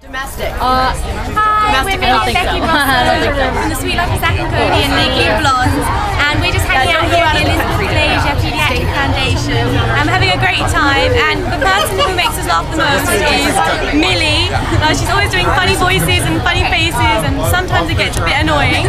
Domestic. Uh, Hi, Domestic, we're I don't Milly think Becky so. I don't think so. from the Suite Life of Zack and Cody and Legally Blondes. And we're just hanging out here at the Elizabeth Glaser Pediatric Foundation. I'm having a great time and the person who makes us laugh the most is Milly. Uh, she's always doing funny voices and funny faces and sometimes it gets a bit annoying.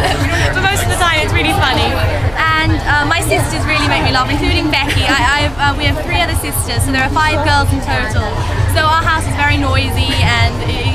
But most of the time it's really funny. And uh, my sisters really make me laugh, including Becky. I, I've, uh, we have three other sisters, so there are five girls in total. So our house is very noisy and you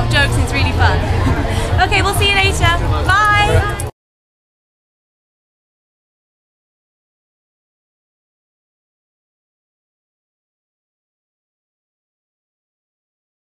of jokes and it's really fun. Okay, we'll see you later. Bye!